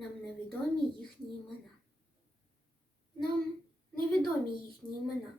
нам невідомі їхні імена. Нам невідомі їхні імена.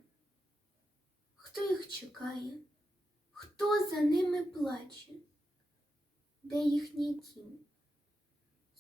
Хто їх чекає, хто за ними плаче, де їхній дім?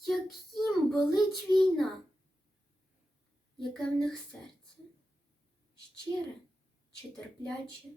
Як їм болить війна, яке в них серце, щире чи терпляче?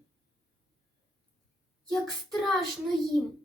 Як страшно їм,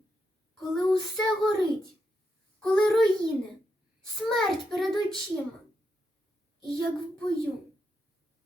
очима, і як в бою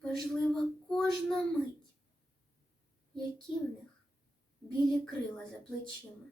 важлива кожна мить, які в них білі крила за плечима.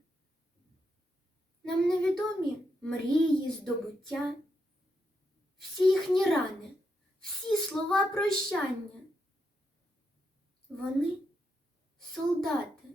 Нам невідомі мрії, здобуття, всі їхні рани, всі слова прощання. Вони солдати,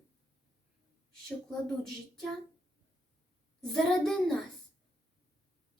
що кладуть життя заради нас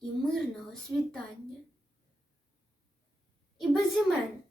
і мирного світання. І без імен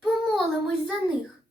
помолимось за них,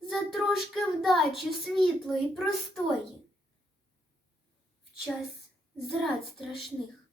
за трошки вдачі світлої, простої, в час зрад страшних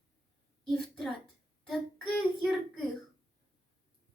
і втрат таких гірких,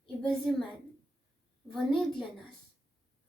і без імен вони для нас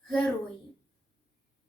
герої.